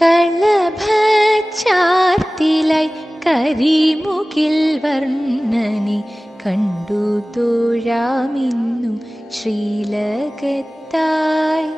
കളഭച്ചാർത്തിലായി കരിമുകിൽ വർണനെ കണ്ടു തോഴാമിന്നു ശ്രീലകത്തായി.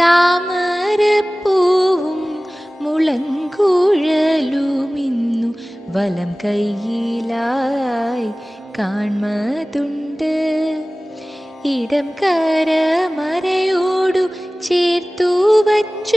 താമരപ്പൂവും മുളങ്കുഴലുമിന്നു വലം കയ്യിലായി കാൺമതുണ്ട് ഇടം കരമരയോടു ചേർത്തു വച്ചു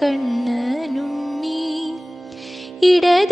കണ്ണനുണ്ണി ഇടതുഭാഗത്തായി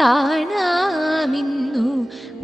കാണാമിന്നു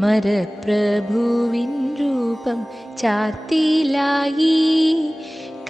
മരപ്രഭുവിൻ രൂപം ചാത്തിലായി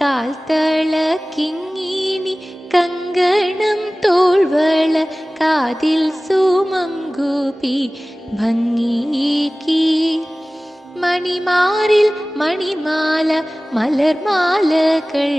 കാൽത്തള കിങ്ങിണി കങ്കണം തോൾവള കാതിൽ സുമങ്കൂപി ഭംഗിക്ക് മണിമാറിൽ മണിമാല മലർമാലകൾ.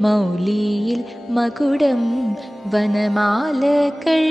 മൗലിയിൽ മകുടം വനമാലകൾ.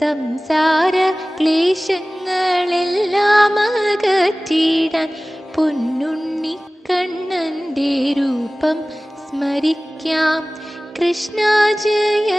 സംസാര ക്ലേശങ്ങളെല്ലാം അകറ്റിടാൻ പൊന്നുണ്ണിക്കണ്ണന്റെ രൂപം സ്മരിക്കാം. कृष्ण जय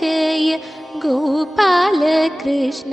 जय गोपाल कृष्ण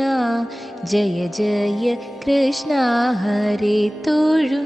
जय जय कृष्ण हरे हरितोरु